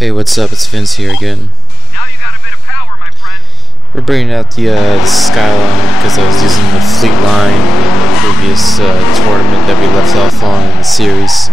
Hey, what's up? It's Vince here again. Power, We're bringing out the, uh, the Skyline because I was using the Fleet Line in the previous uh, tournament that we left off on in the series.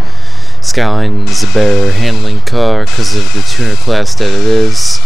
Skyline is a better handling car because of the tuner class that it is,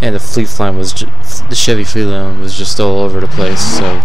and the Fleet Line was the Chevy Fleet Line was just all over the place. So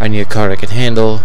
I need a car that can handle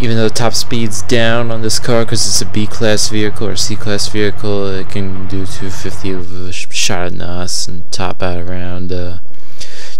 even though the top speed's down on this car because it's a B class vehicle or C class vehicle, it can do 250 with a shot at NOS and top out around uh,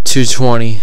220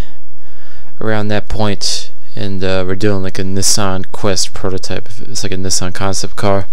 around that point. And uh, we're doing like a Nissan Quest prototype. It's like a Nissan concept car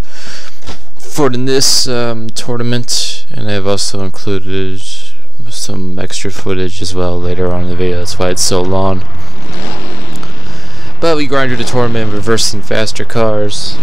for the NIS um, tournament, and I've also included some extra footage as well later on in the video. That's why it's so long. But we grinded the tournament reversing faster cars.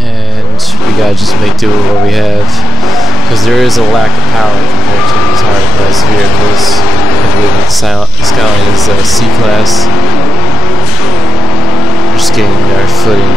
And we gotta just make do with what we have. Because there is a lack of power compared to these higher class vehicles. I believe the Skyline is a C class. We're just getting our footing,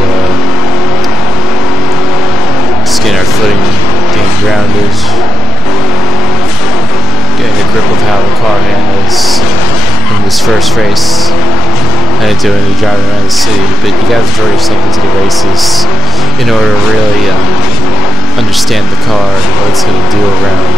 uh, just getting our footing, getting grounded. A grip of how the car handles in this first race. I do any driving around the city, but you gotta throw yourself into the races in order to really um, understand the car and what it's gonna do around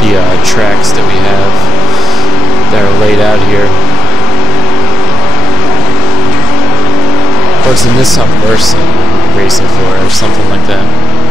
the uh, tracks that we have that are laid out here. Or it's a Nissan Versa racing for or something like that.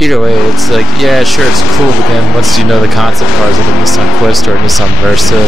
Either way, it's like, yeah, sure, it's cool, but then once you know the concept cars like a Nissan Quest or a Nissan Versa,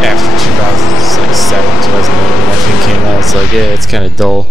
after 2007, 2008 when that thing came out, it's like, yeah, it's kind of dull.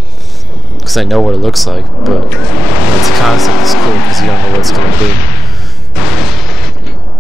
Because I know what it looks like, but you know, it's a concept, it's cool because you don't know what it's going to be.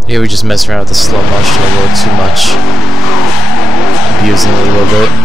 Here we just mess around with the slow motion a little too much. Abusing it a little bit.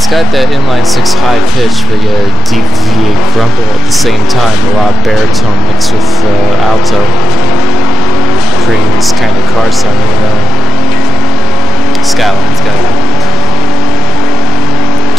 It's got that inline 6 high pitch, but yeah, deep V8 grumble at the same time. A lot of baritone mixed with uh, alto. Creating this kind of car sound, you know. Skyline's got a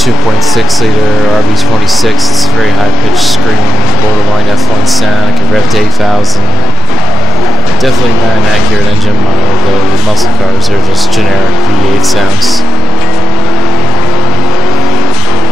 2.6 liter RB26. It's a very high pitched scream, borderline F1 sound. It can rev to 8,000. Definitely not an accurate engine model, though the muscle cars are just generic V8 sounds.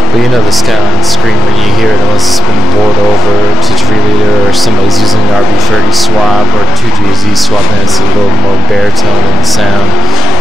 But you know the Skyline scream when you hear it unless it's been bored over to 3 liter or somebody's using an RB30 swap or 2JZ swap and it's a little more baritone in the sound.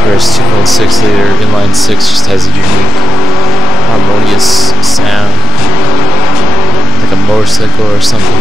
Whereas 2.6 liter inline 6 just has a unique harmonious sound. Like a motorcycle or something.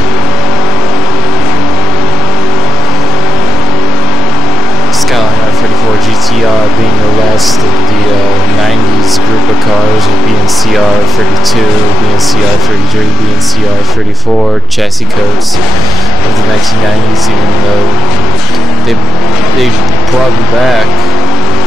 Skyline R34 GTR being the last of the uh, 90s group of cars with BNCR 32, BNCR 33, BNCR 34 chassis codes of the 1990s even though they, they brought them back.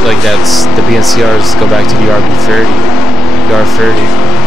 Like that's the BNCRs go back to the RB30, the R30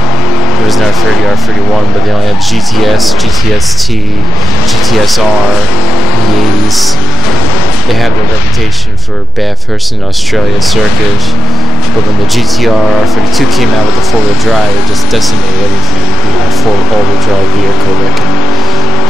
there was an R30, R31, but they only had GTS, GTS-T, GTS-R in the 80s they have a reputation for Bathurst and Australia circus, but when the GTR R32 came out with the four-wheel drive, it just decimated everything. Being a full all-wheel drive vehicle that can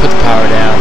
put the power down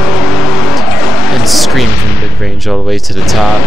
and scream from mid-range all the way to the top.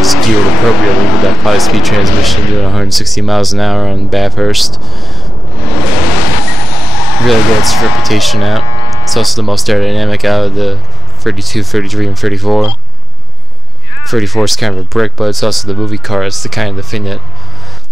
It's geared appropriately with that five-speed transmission doing 160 miles an hour on Bathurst. Really gets its reputation out. It's also the most aerodynamic out of the 32, 33, and 34. 34 is kind of a brick, but it's also the movie car. It's the kind of the thing that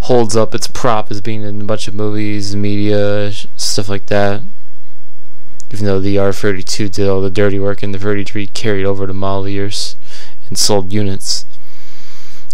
holds up its prop as being in a bunch of movies, media, stuff like that. Even though the R32 did all the dirty work and the 33 carried over to model years and sold units.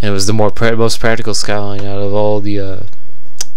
And it was the more pra most practical Skyline out of all the uh,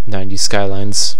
90 Skylines.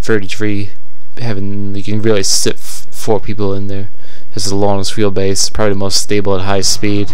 33 having you can really sit four people in there. This is the longest wheelbase, probably the most stable at high speed.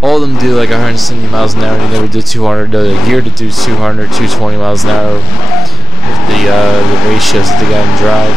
All of them do like 170 miles an hour, and they never do 200. The gear to do 200, 220 miles an hour. With the uh, the ratios that they got in drive.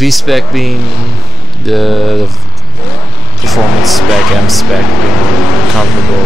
V-spec being the, the performance spec, M spec being really comfortable.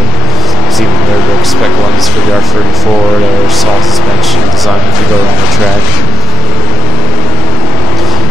There's even Nürburgring spec ones for the R34 that are soft suspension designed to go around the track.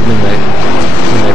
when the when the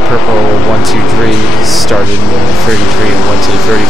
purple 123 started in 33 and went to the 34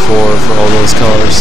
for all those colors.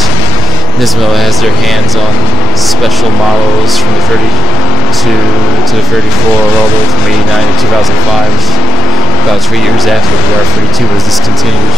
Nismo has their hands on special models from the 32 to the 34 all the way from 89 to 2005. About three years after the R32 was discontinued.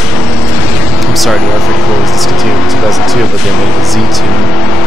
I'm sorry, the R34 was discontinued in 2002, but they made the Z2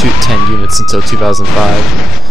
two, 10 units until 2005.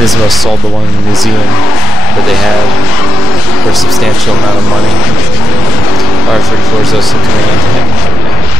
Nismo sold the one in the museum that they had for a substantial amount of money. R34s also command to have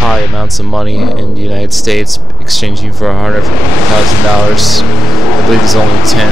high amounts of money in the United States, exchanging for $150,000. I believe it's only 10.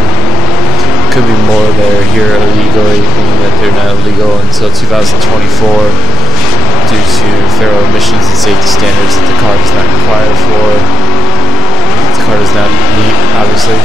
Could be more that are here illegally, meaning that they're not illegal until 2024 due to federal emissions and safety standards that the car does not require for. The car does not meet, obviously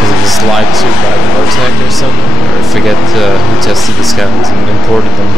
because it was lied to by the Motec or something, or I forget uh, who tested the Skylines and imported them.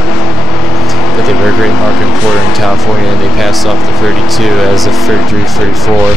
But they were a great market importer in California, and they passed off the 32 as a 33, 34.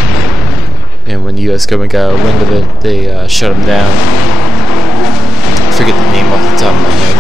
And when the U.S. government got wind of it, they uh, shut them down. I forget the name off the top of my head.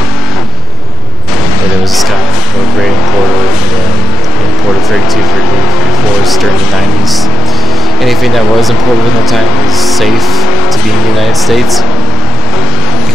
But it was this guy, a great importer, and uh, imported 32, 33, 34s during the 90s anything that was imported in the time was safe to be in the United States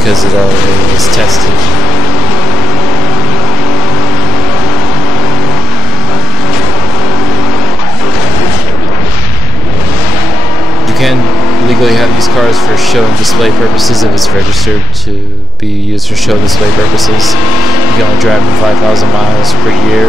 because it already was tested. You can legally have these cars for show and display purposes if it's registered to be used for show and display purposes. You can only drive them 5,000 miles per year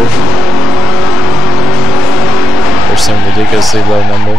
or some ridiculously low number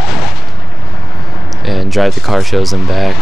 and drive the car shows and back.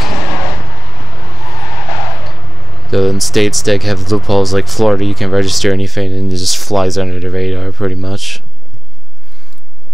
Though in states that have loopholes like Florida, you can register anything and it just flies under the radar pretty much.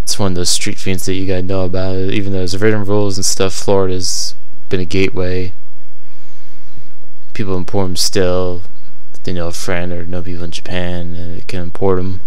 It's one of those street fiends that you gotta know about. Even though there's written rules and stuff, Florida's been a gateway. People import them still. If they know a friend or know people in Japan, they can import them.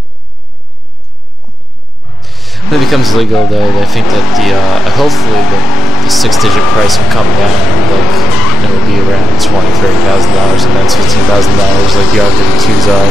When it becomes legal, though, I think that the uh, hopefully the, the six-digit price will come down. Like it will be around twenty, thirty thousand dollars, and then fifteen thousand dollars, like the R32s are,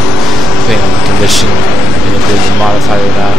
depending on the condition and if they've been modified or not.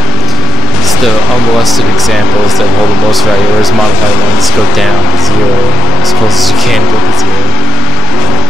It's the unmolested examples that hold the most value, whereas modified ones go down to zero as close as you can go to zero,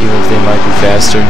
even if they might be faster.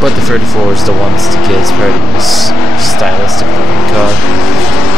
But the 34 is the ones to get. It's probably the most stylistic looking car.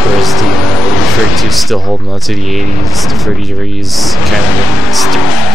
Whereas the uh, 32 is still holding on to the 80s. The 33 is kind of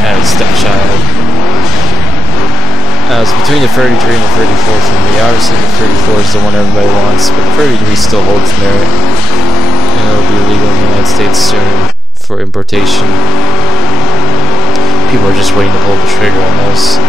kind of a stepchild. Uh, it's between the 33 and the 34 for me. Obviously the 34 is the one everybody wants, but the 33 still holds merit. And it'll be illegal in the United States soon for importation. People are just waiting to pull the trigger on those.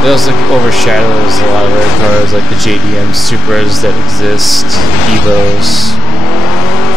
It also overshadows a lot of other cars like the JDM Supras that exist, Evos,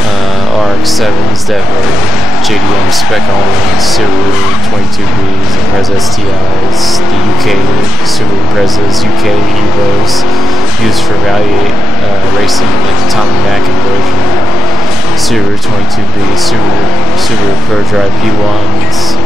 uh, RX-7s that were JDM spec only, Subaru 22Bs, Impreza STIs, the UK Subaru Imprezas, UK Evos, used for Rally uh, racing like the Tommi Makinen version, Subaru 22B, Subaru, Subaru ProDrive P1s.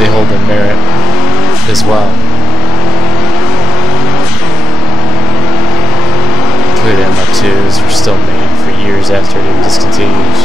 They hold their merit as well. Toyota M2s were still made for years after they were discontinued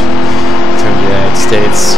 from the United States.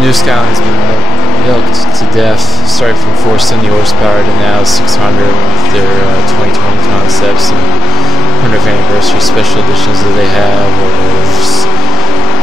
New Skyline's been milked to death, starting from 470 horsepower to now 600 with their uh, 2020 concepts and 100th anniversary special editions that they have, or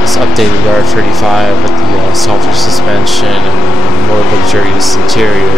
this updated R35 with the uh, softer suspension and more luxurious interior.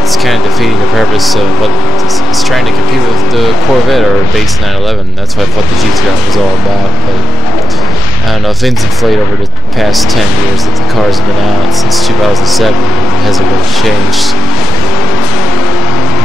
It's kind of defeating the purpose of what it's trying to compete with the Corvette or base 911. That's what I thought the GTR was all about. But I don't know, things inflate over the past 10 years that the car's been out since 2007. It hasn't really changed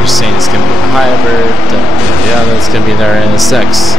you're saying it's going to be a hybrid, yeah, that's going to be another NSX.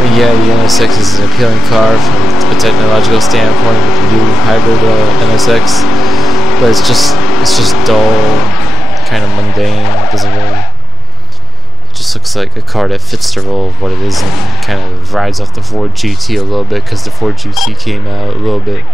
Mean, yeah, the NSX is an appealing car from a technological standpoint with the new hybrid uh, NSX, but it's just it's just dull, kind of mundane. Doesn't really just looks like a car that fits the role of what it is and kind of rides off the Ford GT a little bit because the Ford GT came out a little bit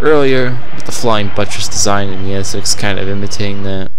earlier with the flying buttress design and the SX kind of imitating that.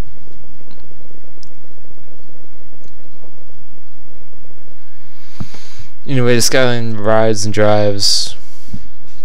Anyway, the Skyline rides and drives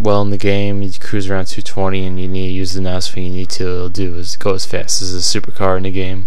well in the game. You cruise around 220 and you need to use the NOS when you need to. It'll do is go as fast as a supercar in the game.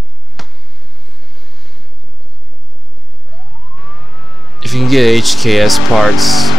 If you can get HKS parts,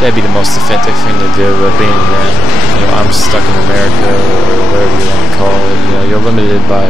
that'd be the most effective thing to do. But being that you know I'm stuck in America or whatever you want to call it, you know you're limited by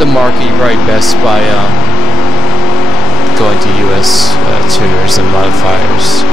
the market. You probably best by um, going to U.S. Uh, tuners and modifiers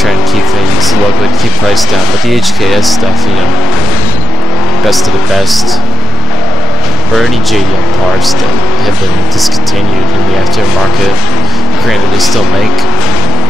trying to keep things local, keep price down. But the HKS stuff, you know, best of the best. Any JDM parts that have been discontinued in the aftermarket. Granted, they still make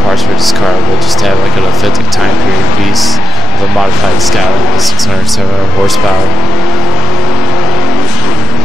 parts for this car, but just have like an authentic time period piece of a modified Skyline with 600 horsepower.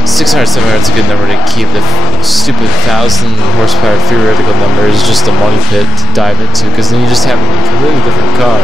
600 is a good number to keep. The stupid 1000 horsepower theoretical number is just a money pit to dive into because then you just have a completely different car.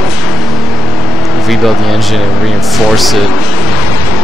Rebuild the engine and reinforce it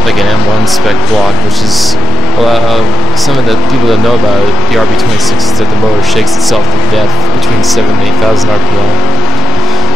like an N1 spec block, which is uh, some of the people that know about it, the RB26 is that the motor shakes itself to death between 7 and 8000 RPM.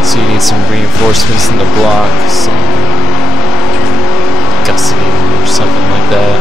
So you need some reinforcements in the block, some gusseting or something like that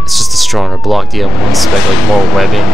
It's just a stronger block the N1 spec, like more webbing.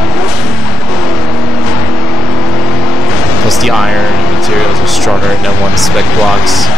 Plus the iron materials are stronger in N1 spec blocks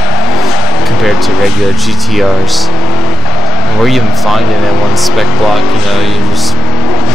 compared to regular GTRs. You even finding an N1 spec block, you know, you're just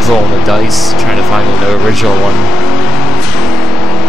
rolling the dice trying to find an original one.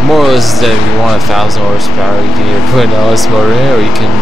Moral is that if you want a thousand horsepower, you can either put an LS motor in or you can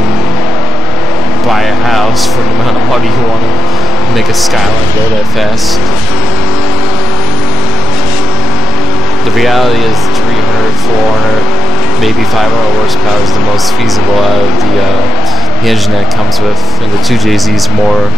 buy a house for the amount of money you want to make a skyline go that fast. The reality is 300, 400, maybe 500 horsepower is the most feasible out of the, uh, the engine that comes with, and the 2JZ's more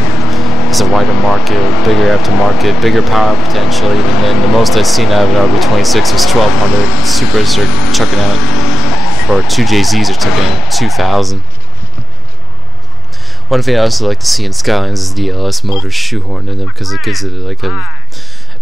is a wider market, bigger aftermarket, bigger power potential even than the most I've seen out of an RB26 was 1200. Supras are chucking out, or 2JZs are chucking out 2000. One thing I also like to see in Skylines is the LS motors shoehorned in them because it gives it like a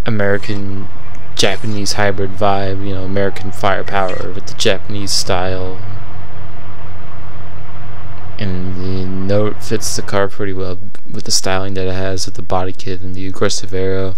American Japanese hybrid vibe, you know, American firepower with the Japanese style. And the note fits the car pretty well with the styling that it has with the body kit and the aggressive aero.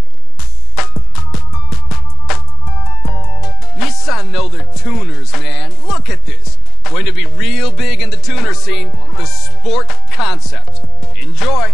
Nissan know their tuners, man. Look at this. Going to be real big in the tuner scene, the sport concept. Enjoy!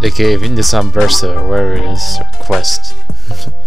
They gave Nissan Versa, or wherever it is, or Quest.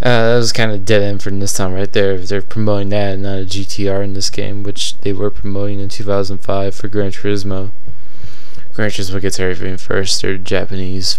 uh, that was kind of dead end for Nissan right there. They're promoting that and not a GTR in this game, which they were promoting in 2005 for Gran Turismo. Gran Turismo gets everything first. They're Japanese.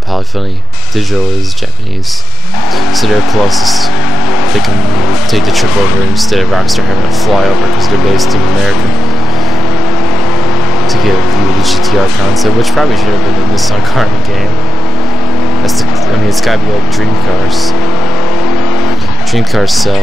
Polyphony Digital is Japanese, so they're closest they can take the trip over instead of Rockstar having to fly over because they're based in America to get a view of the GTR concept, which probably should have been in in the game. That's the, I mean, it's gotta be like dream cars. Dream cars sell,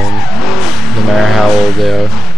no matter how old they are.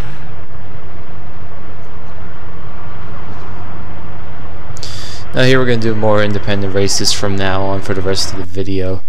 Now here we're going to do more independent races from now on for the rest of the video.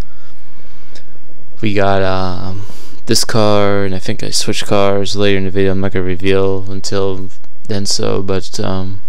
We got um, this car, and I think I switched cars later in the video. I'm not going to reveal until then so, but um,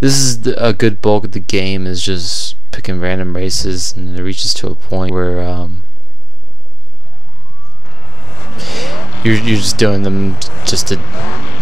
this is a good bulk of the game is just picking random races, and it reaches to a point where um, you're, you're just doing them just to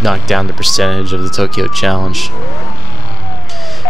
knock down the percentage of the Tokyo Challenge.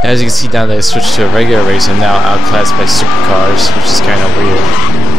As you can see now that I switched to a regular race, I'm now outclassed by supercars, which is kind of weird.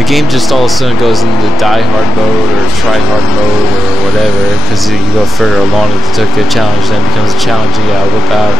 The game just all of a sudden goes into die hard mode or try hard mode or whatever because you go further along with the Tokyo Challenge then it becomes a challenge you gotta whip out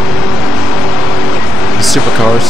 the supercars.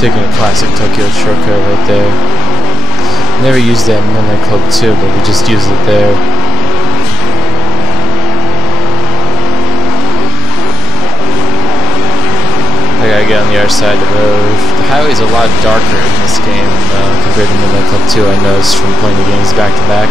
Taking a classic Tokyo shortcut right there. Never used that in Midnight Club 2, but we just used it there. I get on the other side of the road. The highway's a lot darker in this game uh, compared to Midnight Club 2, I noticed from playing the games back to back.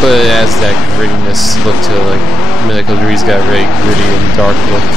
But it has that grittiness look to it, like Midnight Club 3's got a very gritty and dark look.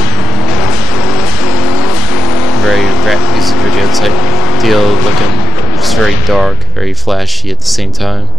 Very rap music video type deal looking. It's very dark, very flashy at the same time.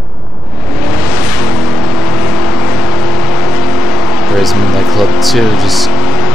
Whereas Midnight Club 2 just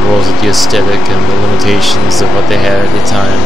rolls with the aesthetic and the limitations of what they had at the time.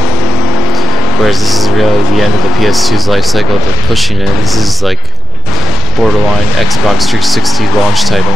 Whereas this is really the end of the PS2's life cycle they're pushing it. This is like borderline Xbox 360 launch title.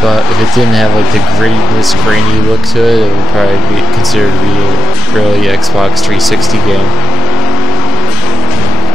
But if it didn't have like the grittiness, grainy look to it, it would probably be considered to be a really Xbox 360 game.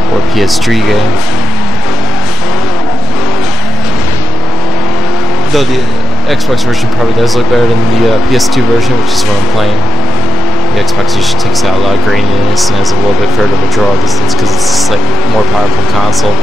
Or PS3 game. Though the Xbox version probably does look better than the uh, PS2 version, which is what I'm playing. The Xbox usually takes out a lot of graininess and has a little bit further of a draw distance because it's like more powerful console.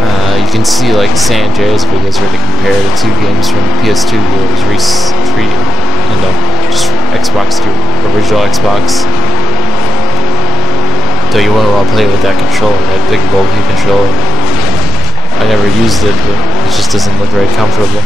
Uh, you can see like San Andreas videos where they compare the two games from PS2 to Reese 3 and no, just Xbox to original Xbox. Though you wouldn't want to play with that controller, that big bulky controller. I never used it, but it just doesn't look very comfortable.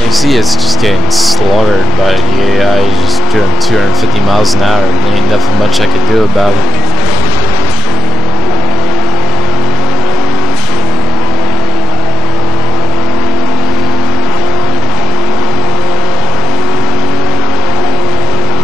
you see it's just getting slaughtered by the AI just doing 250 miles an hour and there ain't nothing much I could do about it.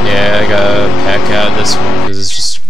Yeah, I gotta pack out this one because it's just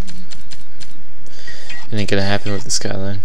it ain't gonna happen with the skyline.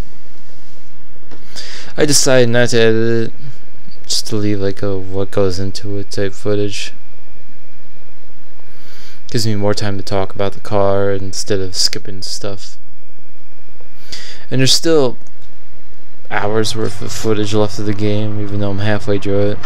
I decided not to edit it just to leave like a what goes into it type footage. Gives me more time to talk about the car instead of skipping stuff. And there's still hours worth of footage left of the game, even though I'm halfway through it.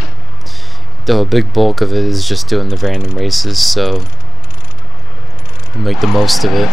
Though a big bulk of it is just doing the random races, so I'll make the most of it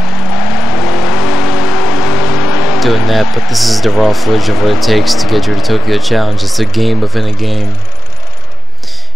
doing that, but this is the raw footage of what it takes to get you to Tokyo Challenge. It's a game within a game,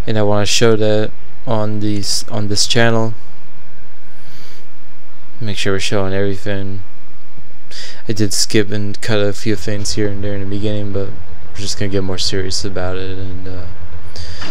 and I want to show that on these on this channel. Make sure we're showing everything. I did skip and cut a few things here and there in the beginning, but we're just gonna get more serious about it and uh,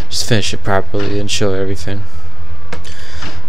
just finish it properly and show everything.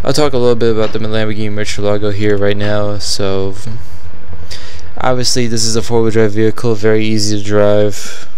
I'll talk a little bit about the Lamborghini Murcielago here right now. So. Obviously, this is a four-wheel drive vehicle, very easy to drive.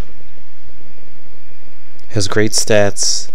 Has great stats.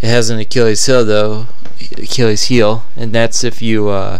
It has an Achilles heel though, Achilles heel, and that's if you uh,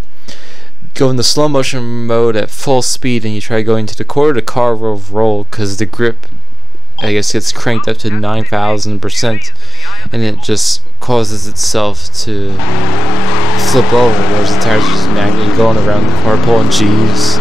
go in the slow motion mode at full speed and you try going to the quarter, the car will roll because the grip, I guess, gets cranked up to 9,000%, and it just causes itself to flip over, whereas the tires just manually going around the car pulling G's.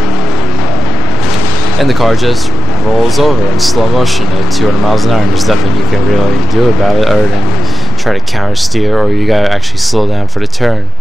And the car just rolls over in slow motion at 200 miles an hour and there's nothing you can really do about it other than try to counter steer or you gotta actually slow down for the turn.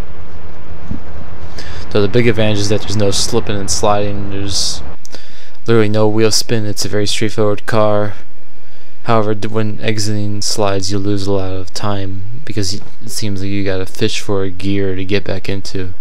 So the big advantage is that there's no slipping and sliding there's literally no wheel spin it's a very straightforward car however when exiting slides you lose a lot of time because it seems like you gotta fish for a gear to get back into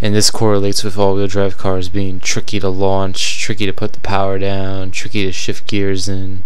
and this correlates with all-wheel drive cars being tricky to launch, tricky to put the power down, tricky to shift gears in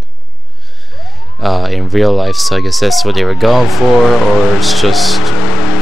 uh, in real life. So I guess that's what they were going for, or it's just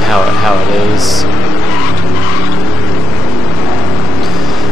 how how it is.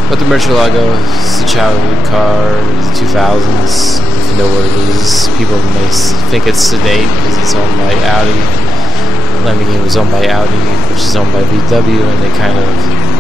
But the Murcielago is a childhood car, the 2000s. If you know what it is, people may think it's sedate because it's owned by Audi. Lamborghini was owned by Audi, which is owned by VW, and they kind of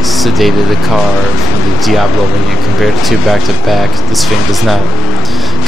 sedated the car from the Diablo when you compare the two back to back. This thing does not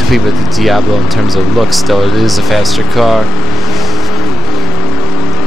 compete with the Diablo in terms of looks, though it is a faster car.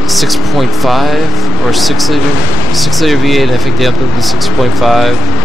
6.5 or 6 liter 6 liter V8 I think they upped it to 6.5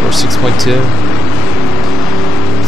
or 6.2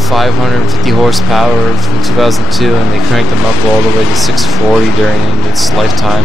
550 horsepower from 2002 and they cranked them up all the way to 640 during its lifetime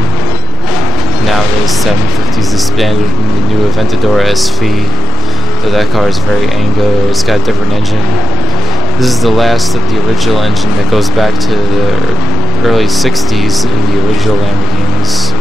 Nowadays 750 is standard in the new Aventador SV. So that car is very angular, it's got a different engine. This is the last of the original engine that goes back to the early 60s in the original Lamborghinis.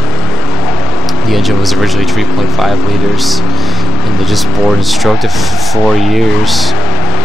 The engine was originally 3.5 liters, and they just bored and stroked it for four years.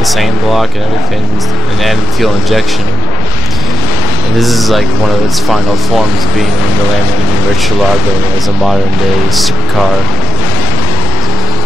The same block and everything, and added fuel injection. And this is like one of its final forms, being the Lamborghini Murcielago as a modern day supercar.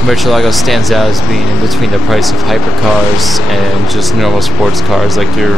Murcielago stands out as being in between the price of hypercars and just normal sports cars like your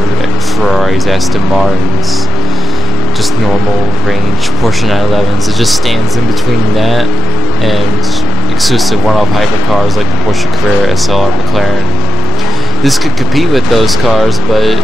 Ferraris, Aston Martins, just normal range Porsche 911s. It just stands in between that and exclusive one-off hypercars like the Porsche Carrera SLR McLaren. This could compete with those cars, but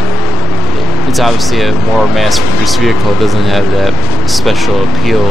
it's obviously a more mass-produced vehicle. It doesn't have that special appeal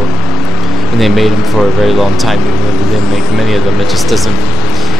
and they made them for a very long time even though they didn't make many of them it just doesn't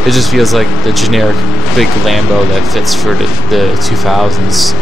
it just feels like the generic big Lambo that fits for the, the 2000s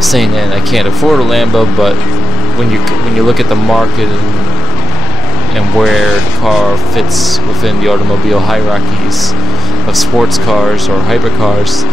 saying that I can't afford a Lambo but when you when you look at the market and, and where the car fits within the automobile hierarchies of sports cars or hypercars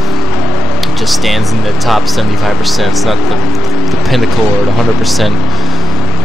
it just stands in the top 75% it's not the, the pinnacle or the 100%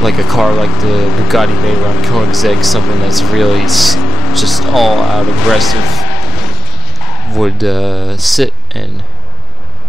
like a car like the Bugatti Veyron Koenigsegg, something that's really just all out aggressive, would uh, sit, and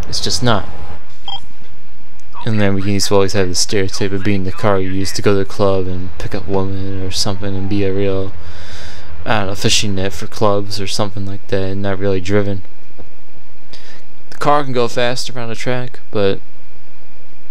it's just not. And then we used to always have the stereotype of being the car you use to go to the club and pick up women or something and be a real, I don't know, fishing net for clubs or something like that, and not really driven. The car can go fast around the track, but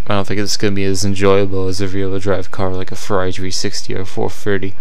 I don't think it's going to be as enjoyable as a real drive car like a Ferrari 360 or 430.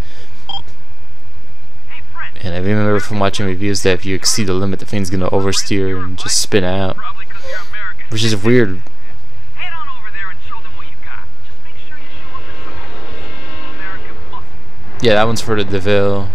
And I remember from watching reviews that if you exceed the limit, the thing's going to oversteer and just spin out. Which is weird. Yeah, that one's for the DeVille.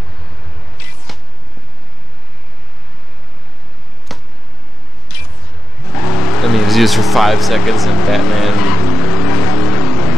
I mean, it was used for five seconds in Batman.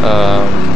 Um,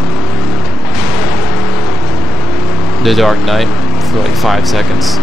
the Dark Knight for like five seconds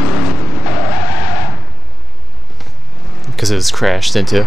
because it was crashed into.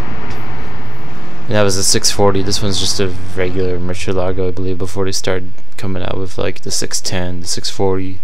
And that was a 640. This one's just a regular Murcielago, I believe, before they started coming out with like the 610, the 640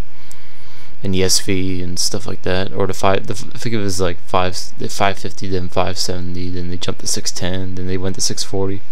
and the SV and stuff like that, or the five. The, I think it was like five, the 550, then 570, then they jumped to 610, then they went to 640.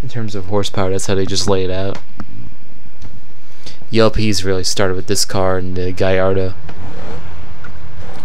In terms of horsepower, that's how they just lay it out. LPs really started with this car and the Gallardo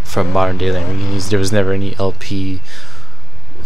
from modern day Lamborghinis. There was never any LP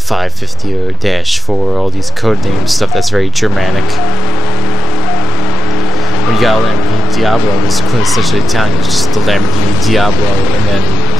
550 or Dash 4, all these code names stuff that's very Germanic. You got Lamborghini Diablo, it's quintessentially Italian. It's just the Lamborghini Diablo and then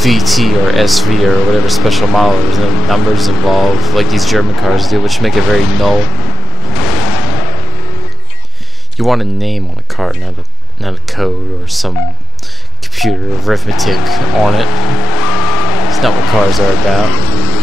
VT or SV or whatever special model. There's no numbers involved like these German cars do, which make it very null. You want a name on a car, not a not a code or some computer arithmetic on it. It's not what cars are about.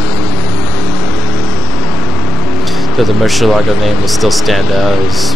Though the Murcielago name will still stand out as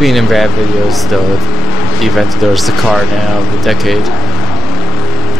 being in rad videos, though the Aventador is the car now of the decade.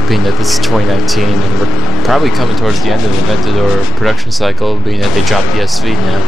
Being that this is 2019 and we're probably coming towards the end of the Aventador production cycle, being that they dropped the SV now.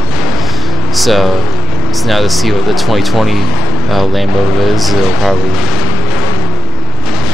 So it's now to see what the 2020 uh, Lambo is. It'll probably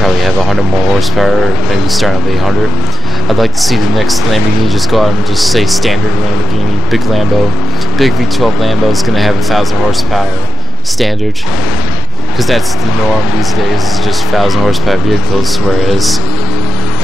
probably have 100 more horsepower, maybe starting at 800. I'd like to see the next Lamborghini just go out and just say standard Lamborghini, big Lambo, big V12 Lambo is going to have a thousand horsepower standard. Because that's the norm these days is just 1000 horsepower vehicles whereas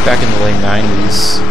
back in the late 90s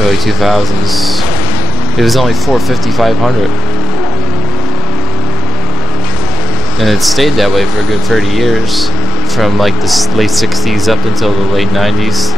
early 2000s it was only 450 500 and it stayed that way for a good 30 years from like the late 60s up until the late 90s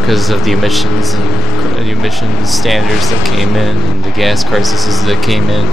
because of the emissions and the emissions standards that came in and the gas crises that came in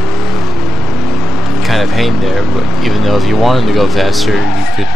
kind of hang there. But even though if you wanted to go faster, you could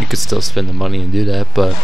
you could still spend the money and do that. But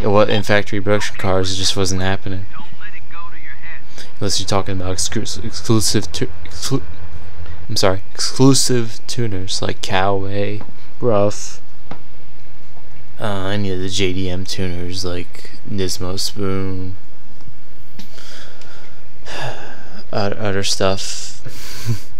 what in factory production cars, it just wasn't happening. Unless you're talking about exclusive, exclusive exclu I'm sorry, exclusive tuners like Callaway, RUF. Uh, any of the JDM tuners like Nismo Spoon, other stuff.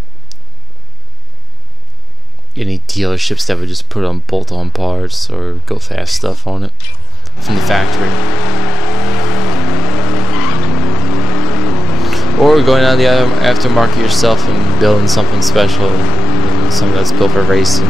any dealerships that would just put on bolt-on parts or go fast stuff on it from the factory. Or going out the aftermarket yourself and building something special, something that's built for racing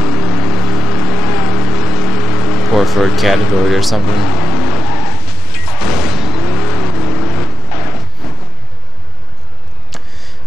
or for a category or something.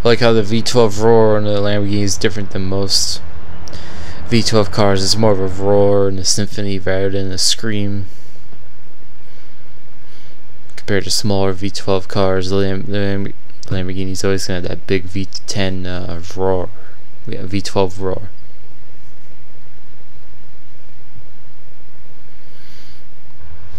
I like how the V12 roar on the Lamborghini is different than most V12 cars. It's more of a roar and a symphony rather than a scream. Compared to smaller V12 cars, the, Lam the Lamborghini's always gonna have that big V10 uh, roar. Yeah, V12 roar.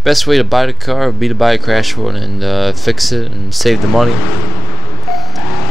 Best way to buy the car would be to buy a crash one and uh, fix it and save the money.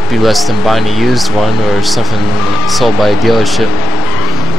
Be less than buying a used one or something sold by a dealership.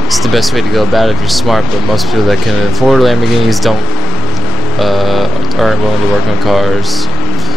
It's the best way to go about it if you're smart, but most people that can afford Lamborghinis don't uh, aren't willing to work on cars,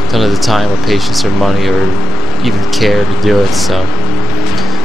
don't have the time or patience or money or even care to do it. So,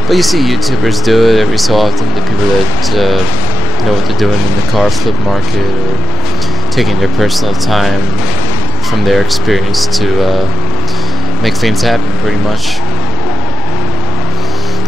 but you see YouTubers do it every so often. The people that uh, know what they're doing in the car flip market or taking their personal time from their experience to uh, make things happen pretty much.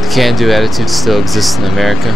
The can-do attitude still exists in America,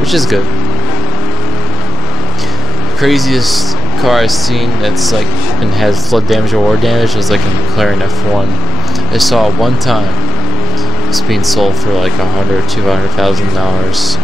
which is good. The craziest car I've seen that's like and has flood damage or war damage is like a McLaren F1. I saw it one time. It's being sold for like a hundred, two hundred thousand dollars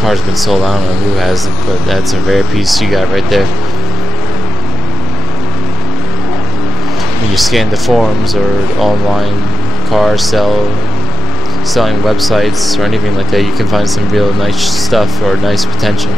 car's been sold. I don't know who has it, but that's a rare piece you got right there. When you scan the forums or online car sell selling websites or anything like that, you can find some real nice stuff or nice potential.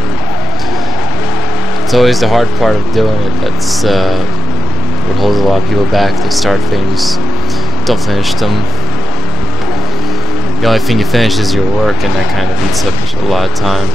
It's always the hard part of doing it. That's uh, what holds a lot of people back. They start things, don't finish them, the only thing you finish is your work, and that kind of eats up a lot of time.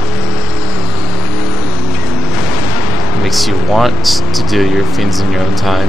It makes you want to do your things in your own time,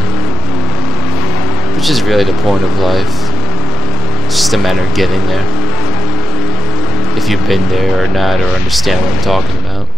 which is really the point of life. It's just a matter of getting there. If you've been there or not, or understand what I'm talking about.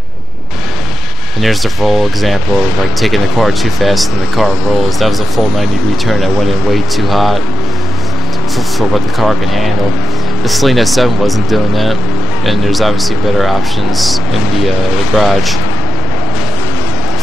And there's the full example of like taking the car too fast and the car rolls. That was a full 90 degree turn I went in way too hot for, for what the car can handle the Saleen S7 wasn't doing that, and there's obviously better options in the, uh, the garage.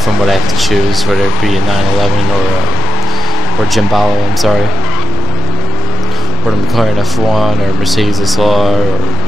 From what I have to choose, whether it be a 911 or a, or Jimbalo, I'm sorry, or the McLaren F1 or Mercedes SLR or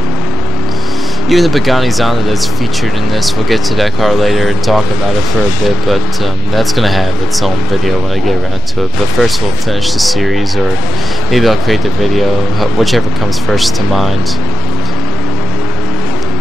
even the Pagani Zonda that's featured in this, we'll get to that car later and talk about it for a bit, but um, that's going to have its own video when I get around to it. But first we'll finish the series, or maybe I'll create the video, whichever comes first to mind.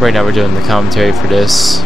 Right now we're doing the commentary for this.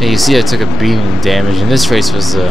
And you see I took a beating damage, and this race was... Uh,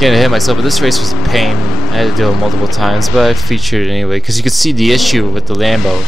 getting hit myself, but this race was a pain. I had to do it multiple times, but I featured it anyway, because you could see the issue with the Lambo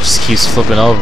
just keeps flipping over.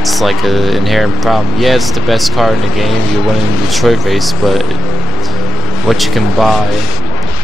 It's like an inherent problem. Yeah, it's the best car in the game. You're winning the Detroit race, but what you can buy.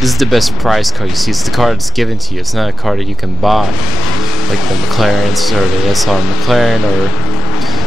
This is the best prize car you see. It's the car that's given to you. It's not a car that you can buy, like the McLarens or the SR McLaren or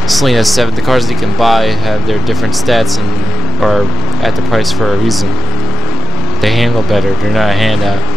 Saleen S7. The cars that you can buy have their different stats and are at the price for a reason. They handle better. They're not a handout.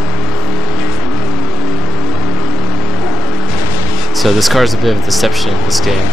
So this car is a bit of a deception in this game.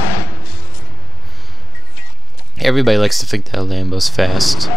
Everybody likes to think that Lambo's fast.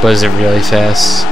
But is it really fast?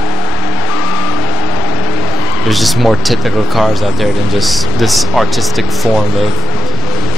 There's just more technical cars out there than just this artistic form of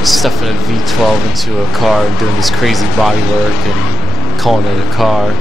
stuffing a V12 into a car and doing this crazy bodywork and calling it a car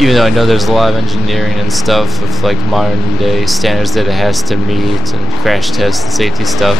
even though I know there's a lot of engineering and stuff with like modern day standards that it has to meet and crash tests and safety stuff,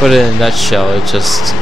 but in a nutshell, it just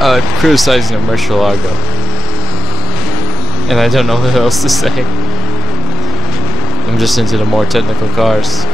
uh, criticizing a Murcielago, and I don't know what else to say. I'm just into the more technical cars.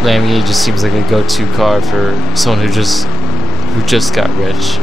Lamborghini just seems like a go-to car for someone who just who just got rich.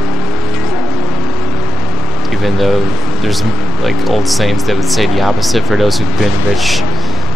Even though there's like old saints that would say the opposite for those who've been rich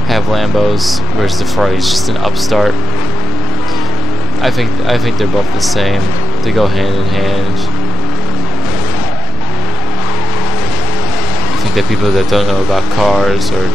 have Lambos, whereas the is just an upstart. I think I think they're both the same. They go hand in hand. I think that people that don't know about cars or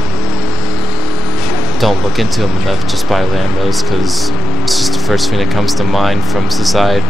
don't look into them enough just buy Lambos because it's just the first thing that comes to mind from society.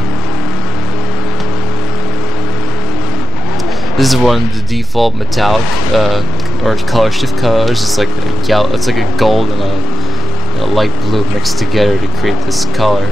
This is one of the default metallic uh, or color shift colors. It's like a yellow. It's like a gold and a, a light blue mixed together to create this color.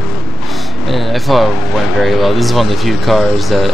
And I thought it went very well. This is one of the few cars that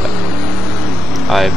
I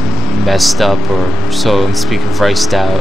messed up or so I'm speaking riced out.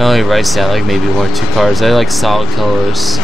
Not only riced out, like maybe one or two cars. I like solid colors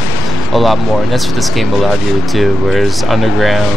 a lot more, and that's what this game allowed you to do. Whereas Underground,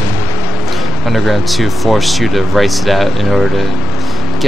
Underground 2 forced you to rice it out in order to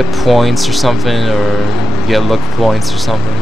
get points or something, or get look points or something.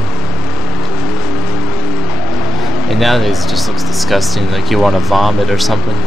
And nowadays it just looks disgusting, like you want to vomit or something.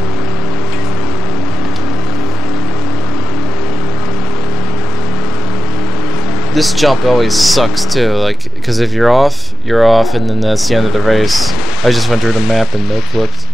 This jump always sucks too, like, because if you're off, you're off, and then that's the end of the race. I just went through the map and no clipped.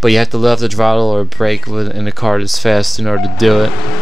But you have to lift the throttle or brake in a car that's fast in order to do it.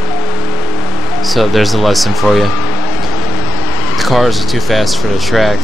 So there's a lesson for you. The cars are too fast for the track.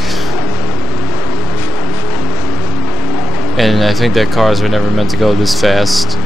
And I think that cars were never meant to go this fast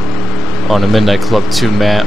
on a Midnight Club 2 map.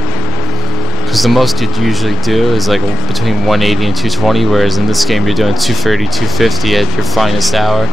Because the most you'd usually do is like between 180 and 220, whereas in this game you're doing 230, 250 at your finest hour.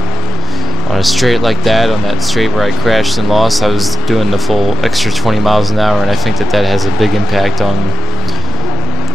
On a straight like that, on that straight where I crashed and lost, I was doing the full extra 20 miles an hour, and I think that that has a big impact on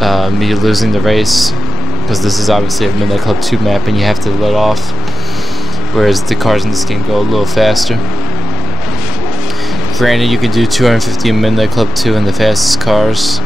uh, me losing the race because this is obviously a Midnight Club 2 map and you have to let off whereas the cars in this game go a little faster. Granted you can do 250 in Midnight Club 2 in the fastest cars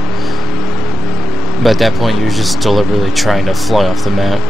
but at that point you're just deliberately trying to fly off the map.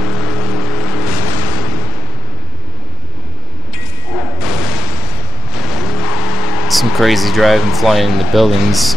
Some crazy driving flying in the buildings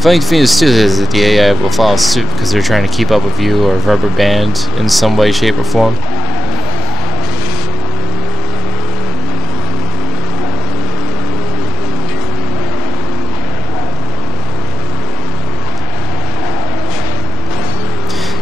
Funny thing is too is that the AI will follow suit because they're trying to keep up with you or rubber band in some way, shape, or form.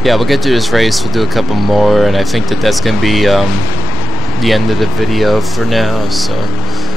Yeah, we'll get through this race. We'll do a couple more, and I think that that's gonna be um, the end of the video for now. So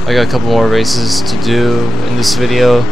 I got a couple more races to do in this video.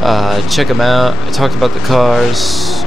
Uh, check them out. I talked about the cars.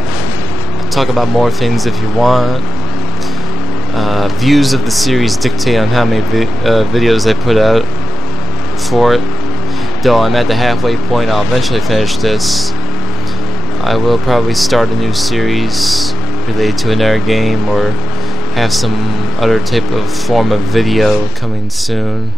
Talk about more things if you want. Uh, views of the series dictate on how many vi uh, videos I put out for it. Though I'm at the halfway point, I'll eventually finish this. I will probably start a new series related to another game or have some other type of form of video coming soon.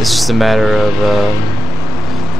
It's just a matter of um,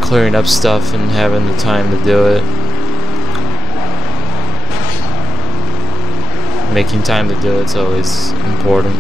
clearing up stuff and having the time to do it. Making time to do it's always important.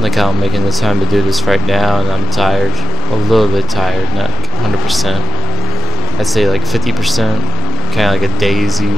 Like how I'm making the time to do this right now and I'm tired. A little bit tired, not 100%. I'd say like 50%. Kind of like a daisy.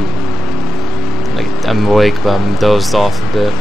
Like I'm awake but I'm dozed off a bit.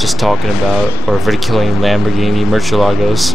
Just talking about or ridiculing Lamborghini Murcielagos.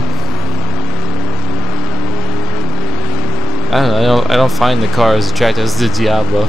I don't know. I don't. I don't find the car as attractive as the Diablo.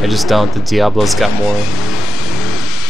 I just don't. The Diablo's got more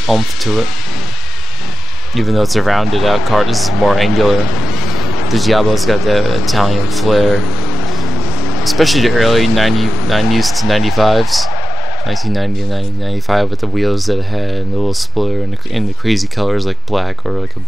oomph to it. Even though it's a rounded out car, this is more angular. The Diablo's got that Italian flair. Especially the early 90, 90s to 95s. 1990 and 1995 with the wheels that it had and the little splitter and the, and the crazy colors like black or like a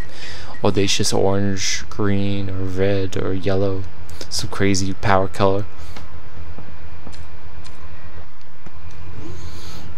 audacious orange, green, or red, or yellow. Some crazy power color.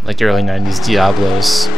Like the early 90s Diablos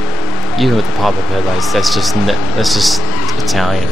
even with the pop-up headlights that's just that's just Italian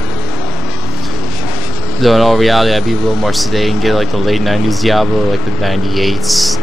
though in all reality I'd be a little more sedate and get like the late 90s Diablo like the 98s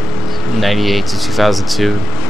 98 to 2002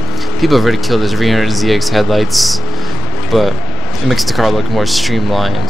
People have ridiculed the 300ZX headlights, but it makes the car look more streamlined.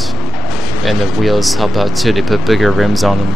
And the wheels help out too, they put bigger rims on them.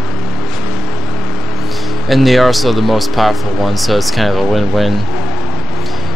And they are also the most powerful ones, so it's kind of a win-win.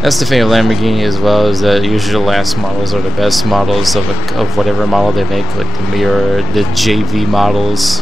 That's the thing of Lamborghini as well, is that usually the last models are the best models of, a, of whatever model they make, like the Miura, the JV models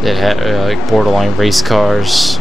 that have uh, like borderline race cars,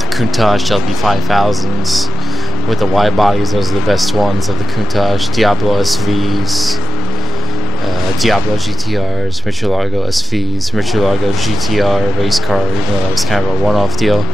the Countach LP5000s with the wide bodies, those are the best ones of the Countach, Diablo SVs, uh, Diablo GTRs, Murcielago SVs, Murcielago GTR race car, even though that was kind of a one-off deal.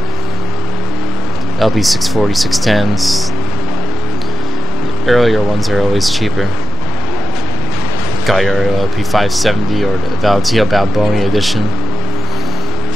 LP640, 610s. Earlier ones are always cheaper. Got your LP570 or the Valentino Balboni edition.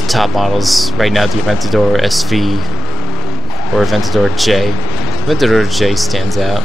The top models right now the Aventador SV or Aventador J. Aventador J stands out.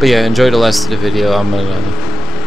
But yeah, enjoy the rest of the video. I'm gonna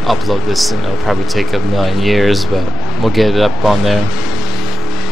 upload this and it'll probably take a million years, but we'll get it up on there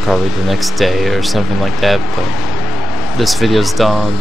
probably the next day or something like that but this video's done.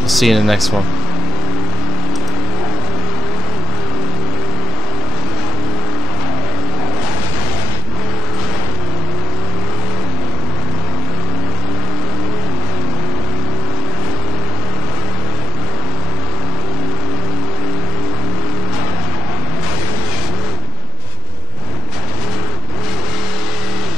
We'll see you in the next one.